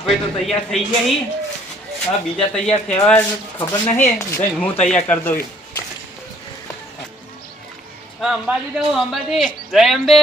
આપણે તો તૈયાર થઈ ગયા હી. બીજા તૈયાર થયા ખબર નહીં. જઈને હું તૈયાર કરી દઉં. અંબાજી દઉં અંબાજી. જય અંબે.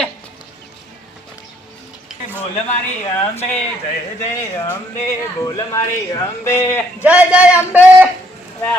બોલ મારી અંબે જય જય અંબે બોલ મારી અંબે. જય જય અંબે.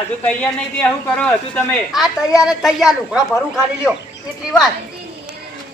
હજુ તૈયાર નહીં થયા શું કરો હજુ તમે? આ તૈયાર તૈયાર. લુગડા ભરું ખાલી લ્યો. એટલી વાત.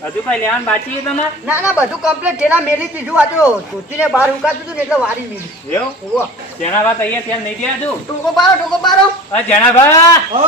હજુ કઈ લેવાનું બાકી તમારે? ના ના બધું કમ્પ્લીટ તેના મેલી દીધું આ તો ધોતીને બહાર ઉકાતું હતું ને એટલે વારી મેલી. એવું? ઓહો તૈયાર થયા નહીં થયા હજુ ટોકો પારો ટોકો પારો હા જણાભા હો.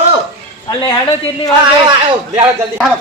અલે હેડો કેટલી વાર છે? જલ્દી. હાલો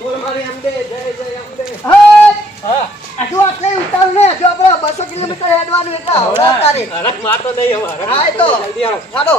બોલ મારી અંબે જય જય અંબે. હા. હજુ આટલે ઉતારું ને હજુ આપણે બસો કિલોમીટર હેડવાનું એટલે હવડા તારે હરખ મારતો નહીં હવે હા એ તો. જલ્દી આવો હાલો.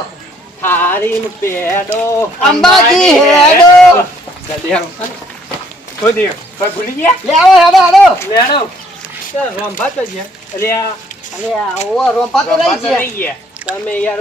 થારી પેડો. અંબાજી હેડો. જલ્દી આવો કોઈ ભૂલી ગયા? લે આવો હેડો હેડો લેડો રંભા તો ગયા અલે આ અલે આ તો રહી ગયા. તમે યાર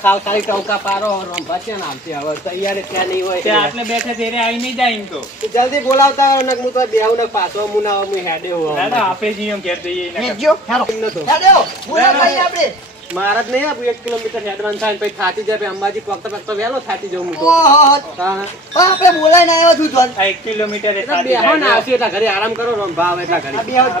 ખાવ ખાલી ટોકા પારો રંભા છે ને આવતી હવે તૈયાર ત્યાં નહીં હોય. આટલે બેઠે ત્યારે આવી નહીં જાય તો. જલ્દી બોલાવતા હોય ને હું તો બેહું ને પાછો મુનાવો હું હેડે હું ના ના આપે જઈએ એમ ઘેર જઈએ એના કરતા. હેડો. હેડો મુલા ભાઈ આપણે. મારા જ નહીં આપું એક કિલોમીટર હેડવાન થાય ને પછી થાતી જાય અંબાજી પગતો પગતો વહેલો થાતી જવું હું તો. ઓહો હા. હા, આપણે બોલાઈને આવ્યો છું જોન. એક કિલોમીટર બેહો ને આવશે એટલા ઘરે આરામ કરો રંભા આવે એટલે ઘરે. બે આ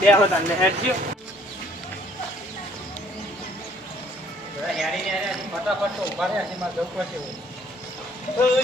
બે હોત અંદર હેડજો.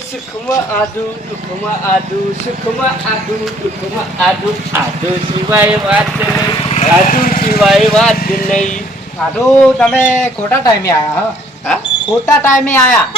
સુખમાં આદુ દુઃખમાં આદુ સુખમાં આદુ દુઃખમાં આદુ. આદુ સિવાય વાત નહીં. આદુ સિવાય વાત નહીં. સાધુ તમે ખોટા ટાઈમે આયા હા? ખોટા ટાઈમે આયા.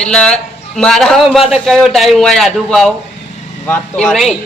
એટલે મારા માટે કયો ટાઈમ હોય આદુ ભાવ? વાત તો નહીં.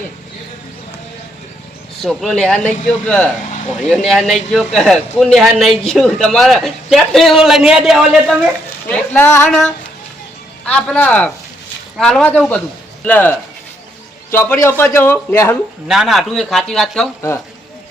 છોકરો નેહા નહીં ગયો કે? ભણ્યો નેહા નહીં ગયો કે? કોણ નેહા નહીં ગયું? તમારે ત્યાં લઈને દેવા લે તમે? એટલે હા ને આ પેલા હાલવા જવું બધું. એટલે ચોપડી ઉપર જવું નેહાનું ના ના આટલું એ ખાતી વાત કહું. હા.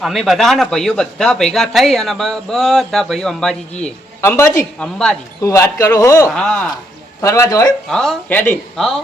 અમે બધા ને ભાઈઓ બધા ભેગા થઈ અને બધા ભાઈઓ અંબાજી જઈએ. અંબાજી? અંબાજી. તું વાત કરો હો. હા. ફરવા જોય હા. હેડિંગ. હા.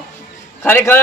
ખરેખર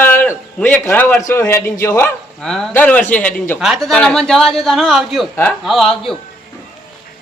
હું એ ઘણા વર્ષો હેડિંગ જો હો. હા. દર વર્ષે હેડિંગ જો હા તો તારે અમને જવા દે તને આવજો. હા? હા આવજો.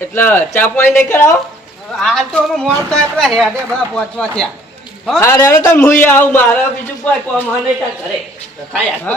એટલે ચા પાણી નહીં કરાવો? હાલ તો અમે મોડ થાય પેલા હેડે બધા પહોંચવા થયા. હો? હા રે તો હું આવું મારે બીજું કોઈ કોમ હને ઘરે.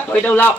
કોઈ દઉં લાવ.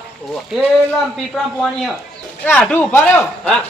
પેલા પીપળા પોણી હે. એ આઢું ઊભા રહ્યો હા.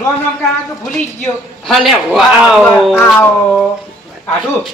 રોમ રોમ કાણા તો ભૂલી જ ગયો. હાલે વાવ આવો. આઢું હું.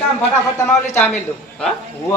તને ફટાફટ તમારે ચા મેલ દઉં હા? ઉવ્વ.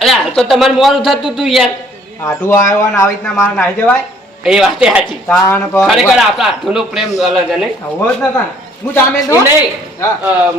અલે હાલ તો તમારે મોડું થતું તું યાર. આઢું આવ્યો અને આવી રીતના મારે નાહી જવાય? એ વાત સાચી. તાણ પર ખરેખર આપણા હાથનો પ્રેમ અલગ નહીં હોવો જ નતા. હું જામે દઉં નહીં.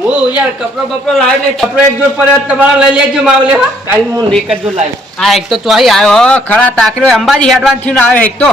હું. યાર કપડો બપડો લાવી ને કપડો એક જોડ પડ્યો તમારો લઈ લેજો માવલે કાલ હું એક જ જોડ લાવ્યો આ એક તો ચોહી આવ્યો હો. ખરા તાકડ્યો અંબાજી હેડવાન થયું આવ્યો એક તો.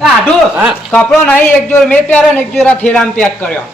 આઢું હા. કપડો નહીં એક જોડ મેં પહેર્યો ને એક જોડ થેલામાં પેક કર્યો.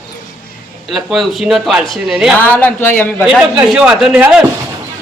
એટલે કોઈ ઉછીનો તો આલશે નહીં હાલ તો અમે બધા તો કશો વાંધો નહીં હાલ.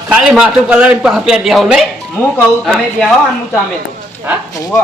ખાલી માથું પલાળી પાપ્યા દેવો નહીં. હું કહું તમે બેહો અને હું તમે હા? હોવો.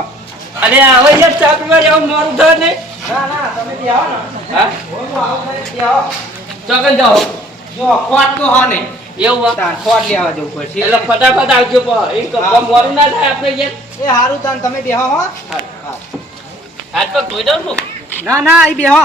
અરે હવે યાર ચા પીવા જવાનું મોડું થાય ને ના ના તમે બેહો ને. હા? હું આવું બેહો. ચોકન જાઓ. જો કોટ તો હા નહીં. એવું. તાન ખોટ લેવા જવું પડશે. એટલે ફટાફટ આવજો એ તો હા. ના થાય આપણે યાર. એ હારું તાન તમે બેહો હો. હાથ પર ધોઈ દઉં છું? ના ના અહીં બેહો.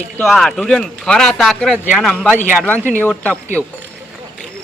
એક તો આ આટુર્યો ને ખરા તાકર ધ્યાન અંબાજી હેડવાન થયું ને એવો ટપક્યો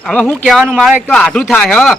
હવે શું કહેવાનું મારે? એક તો આઢું થાય હ.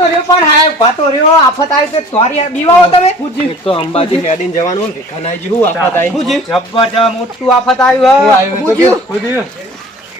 રહ્યો પણ રહ્યો. આફત આવી તો સોરી બીવાઓ તમે. એક તો અંબાજી હેડીને જવાનું વિખાનાજી હું આફત આવી. જબરજસ્ત મોટું આફત આવ્યું હ. પૂજ્યું.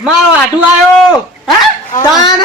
મારો આઢું આવ્યો. હા? તાન.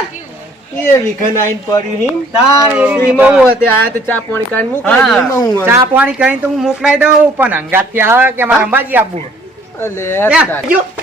એ વિખાનાઈન પડ્યું હિમ. તાન એવી એમાં હતી આયા તો ચા પાણી કાઢીને મુકાઈ દઉં, એમાં ચા પાણી કરીને તો હું મોકલાઈ દઉં પણ અંગાત આવે કે મારા અંબાજી આપવું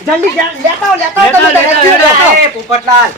જલ્દી લેતા લેતા પોપટલાલ.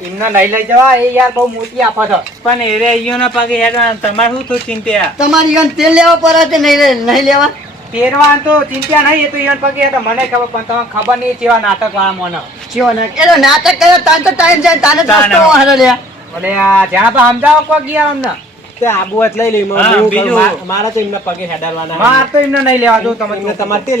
એમને નહીં લઈ જવા એ યાર બહુ મોટી આફત. પણ એ રે ઈયોના પગે હેડવાના તમારે શું થયું ચિંતા તમારી તેલ લેવા પર નહીં નહીં લેવા? પહેરવાન તો ચિંતા નહીં એ તો ઈવન પગે મને ખબર પણ તમને ખબર નહીં કેવા નાટક વાળા મને. ચિયો એનો નાટક કર્યો તાન તો ટાઈમ જાય તાને જ તાને. લે બોલે આ જ્યાં તો સમજાવો કોઈ ગયા અમને તે આબુ જ લઈ લઈ હા, હું બીજું. મા- મારા તો એમના પગે હેડાડવાના માર તો એમને નહીં લેવા દઉં તમે તમારે તેલ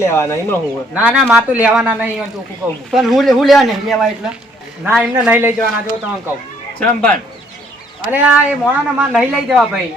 લેવાના એમાં હું ના ના માર તો લેવાના નહીં ઈવન ચોખ્ખું કહું પણ હું હું લેવા નહીં લેવા એટલે? ના એમને નહીં લઈ જવાના જો તમે કહું. સંભાળ અરે આ એ મોણાને માર નહીં લઈ જવા ભાઈ.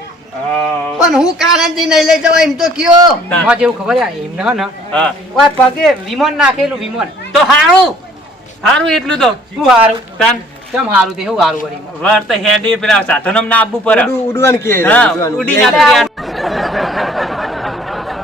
પણ હું કારણથી નહીં લઈ જવા એમ તો કયો? જેવું ખબર એમને હે ને પગે વિમાન નાખેલું વિમાન. તો હારું. હારું એટલું તો. શું હારું. તાન. કેમ હારું તે? હું હારું કરી વાર તો હેડી પેલા સાધનો ના આપવું પડે. ઉડવાન કે હા ઉડી ના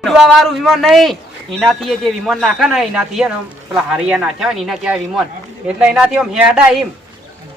ઉડવા વાળું વિમાન નહીં. એનાથી જે વિમાન નાખે ને એનાથી હે ને પેલા હારિયા નાખ્યા હોય ને એના કહેવાય વિમાન. એટલે એનાથી આમ હેડા એમ.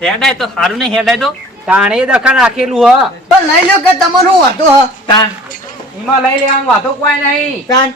હેડાય તો હારું નહીં હેડાય તો. તાણે દખા નાખેલું હ. પણ લઈ લો કે તમારું વાતો હ? તાણ એમાં લઈ લેવાનું વાતો કોઈ નહીં. કાન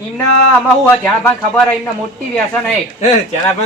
એમને આમાં શું હોય ખબર એમને મોટી વ્યસન હે. હે,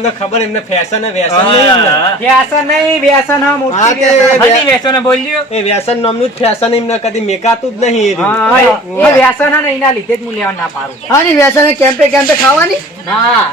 તો ખબર એમને ફેશન વ્યસન નહીં એમને. હા. વ્યસન નહીં વ્યસન હા હા, મોટી તે- વ્યસન હજી વેચો ને બોલ્યો એ વ્યસન નામનું જ ફેશન એમને કદી મેકાતું જ નહીં એ રહ્યું. હા, એ વ્યસન ને એના લીધે જ હું લેવા ના પાડું. આની વ્યસને કેમ્પે કેમ્પે ખાવાની? ના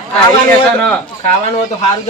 ખાવાનું તો- સારું જ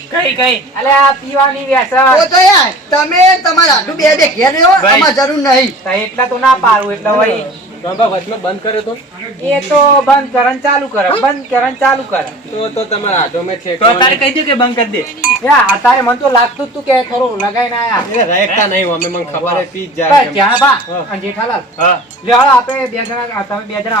કઈ કઈ? અલે આ પીવાની તો વ્યસન. તો યાર તમે તમારા બે બે ઘેર રહ્યો આમાં જરૂર નહીં. એટલા તો ના પારું એટલે વળી ગંભા વચમાં બંધ કર્યો તો? એ તો બંધ કરન ચાલુ કરે બંધ કરન ચાલુ કરે. તો તો તમારા હાથોમાં છે તો તારે કહી દો કે બંધ કરી દે. યા અત્યારે મને તો લાગતું તું કે ખરું લગાઈને આયા. એ રહેતા નહીં અમે મને ખબર હે પી જાય જ્યાં બા અને જેઠાલાલ. હા. લે હાલો આપણે બે જણા તમે બે જણા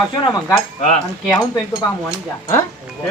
આવશો ને મંગાત. હા. અને કહેવું તો તો પા મોની જા. હા?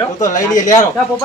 તો તો લઈ તો તમે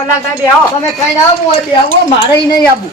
તમે ખાઈને આવો બે આવો મારે નહીં આવું.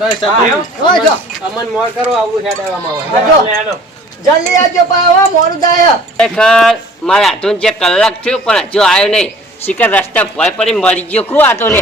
અમન મોર કરો આવું હેડ આવવામાં આવે. લે. જલ્દી આવજો પાવા મોડું થાય. ખરેખર મારા હાથું જે કલાક થયો પણ હજુ આવ્યો નહીં. શિખર રસ્તા ભય પડી મરી ગયો. ખું આતો લે?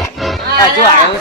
હજુ આવ્યો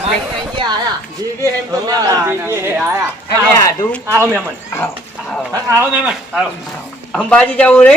અંબાજી જવું રે.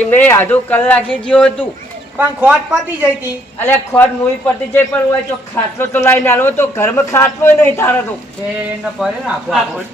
એમને આધુ કલાકે જેવું હતું. પણ ખોટ પતી જઈ હતી. અલે ખોટ મૂવી પતી જાય પણ હોય તો ખાટલો તો લાઈને આવ્યો તો ઘરમાં ખાટલો નહીં તારો તો. એને પડે ને આખું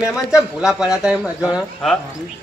મહેમાન મેં ચમ ભૂલા પડ્યા હતા એમ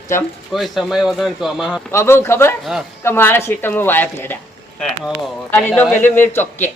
ચમ? કોઈ સમય વગર તો આમાં બાબુ ખબર? કે મારા ક્ષેત્રમાં વાયા ફેડા. અને એનો મેલે મેલ ચોકે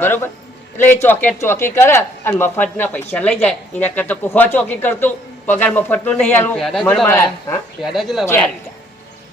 બરોબર? એટલે એ ચોકેટ ચોકી કરે અને મફતના પૈસા લઈ જાય. એના કરતા કોઈ હો ચોકી કરતો. પગાર મફતનો નહીં આલો મને? હા? પેડા જ ચાર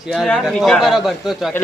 ચાર ચાર વીઘા. વીઘા. બરાબર, તો ચોક્કસ.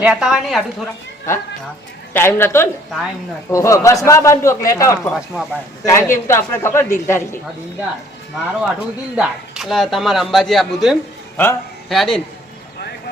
લેતા હોય નહીં હાટું થોડા હા? ટાઈમ નતો ને ટાઈમ નથી. ઓહો બસમાં બાંધો લેતા આવતો. બસમાં બાય. કારણ કે એમ તો આપણે ખબર દિલદારી છે. દિલદાર. મારો હાટું દિલદાર એટલે તમારા અંબાજી આ બધું એમ હા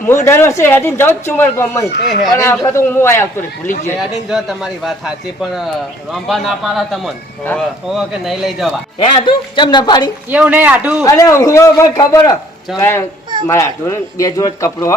હું દર વર્ષે હેડીને જાઉં જ છું મારા ગામમાં. એ પણ આ વખત હું આયા આવતો ભૂલી ગયો. હેડીન જો તમારી વાત સાચી પણ રંભા ના પાડો તમને. હોવે. કે નહીં લઈ જવા? હે હતું ચમ ના પાડી? એવું નહીં હાટું અરે હું મને ખબર મારા જોડે બે જોડ કપડો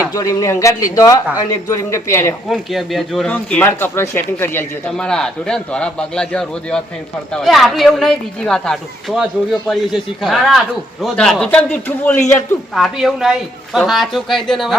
એક જોડ એમને હંગાટ લીધો અને એક જોડ એમને પહેરે કોણ કે બે જોડ? કોણ કપડો સેટિંગ કરી આલજો તમે. તમારા હાથું ને તારા બગલા જેવા રોજ એવા થઈને ફરતા એ હાટું એવું નહીં બીજી વાત આટું તો આ જોડીઓ પડી છે શીખા ના આટું રોજ આટું તમ જુઠ્ઠું બોલી યાર તું? આટું એવું નહીં. પણ સાચું કહી દે ને હવે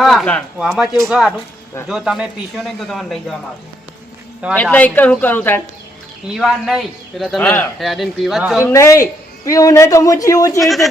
આમાં કેવું ખા આટું જો તમે પીશો નહીં તો તમને લઈ જવામાં આવશે. તમારે એટલે એક જ હું કરું તાર પીવા નહીં. એટલે તમે. હેડીન પીવા જ નહીં. પીવું નહીં તો હું જીવું ચી રીતે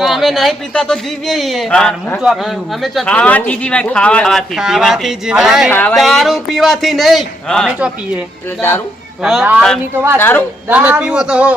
અમે નહીં પીતા તો જીવીએ છીએ. હું તો. અમે ચો ખાવાથી જીવાય ખાવાથી પીવાથી. જીવાય. દારૂ પીવાથી નહીં. અમે તો પીએ એટલે દારૂ. દારૂની તો વાત દારૂ? તમે પીવો તો હો.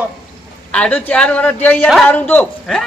આડો ચાર વર્ષ જઈ યાર દારૂ તો હે?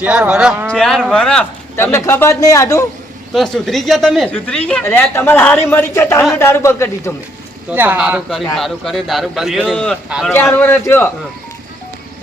ચાર વર્ષ ચાર વર્ષ તમને ખબર જ નહીં આડું? તો સુધરી ગયા તમે? સુધરી ગયા? અરે તમારે હારી મરી છે તારનું દારૂ બંધ કરી દીધો મેં. તો સારું કરી સારું કરે દારૂ બંધ કરી. ચાર વર્ષ થયો.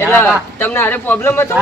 એટલે તમને હારે પ્રોબ્લેમ હતો.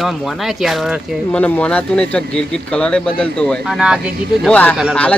તમે મોનાય ચાર વર્ષ છે? મને મોનાતું ચોક ગીરગીટ કલરે બદલતો હોય. અને આ જે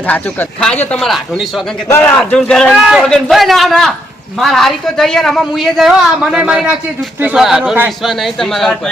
સાચું કર ખાજો તમારા હાથોની સોગન કે બરાબર, ભાઈ ના ના માર હારી તો જઈએ ને આમાં મુઈએ જયો આ મને મારી નાખશે જુઠ્ઠી સોગાનો ખાય. વિશ્વાસ નહીં તમારા ઉપર.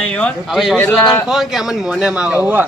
હવે એવી સોગન ખો કે અમને મોને માં આવો.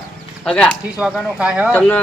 હગા જુઠ્ઠી સોગાનો ખાય હો. તમને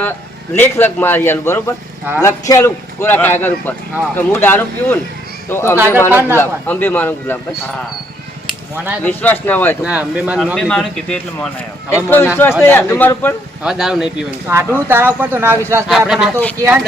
લેખ લખ મારી બરોબર. લખેલું કોરા કાગળ ઉપર. હા. કે હું દારૂ પીવું ને તો અંબે માનો પાડ અંબે માનો ગુલાબ બસ. હા. વિશ્વાસ ના હોય ના અંબે માનું કીધું એટલે મોન આવ્યો એટલો વિશ્વાસ તો યાર તમારા ઉપર હવે દારૂ નહીં પીવાનું. આટલું તારા ઉપર તો ના વિશ્વાસ આપણે તો કે આ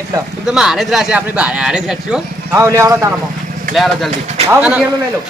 એટલો. તું તો હારે જ રાશે આપણે બારે હારે જ હેઠશું હા. લે આવડો તારામાં. લે આલો જલ્દી. આવો થેલો લઈ લો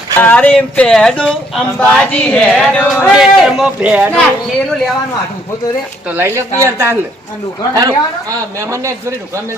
પેડું અંબાજી હેડો ખેતરમાં ભેડું. ના, થેલો લેવાનો ઊભો તો રે. તો લઈ લે પિયર તાન આ લુગડો લેવાનો? હા મહેમાન ને જોડી ઢોકળા મેલ.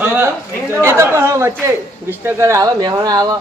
એ તો પણ હવે વચ્ચે વિસનગર આવે મહેમાન આવે.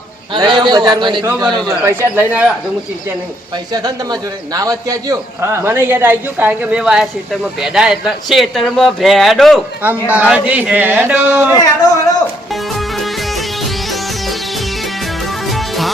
પૈસા લઈને આવ્યો હું ચિંતા નહીં. પૈસા થાય ને તમારા જોડે. નાવત ત્યાં ગયો મને યાદ આવી ગયું કારણ કે મેં વાયા ખેતરમાં ભેડા એટલે ખેતરમાં ભેડો. અંબાજી હેડો હેડો હેલો.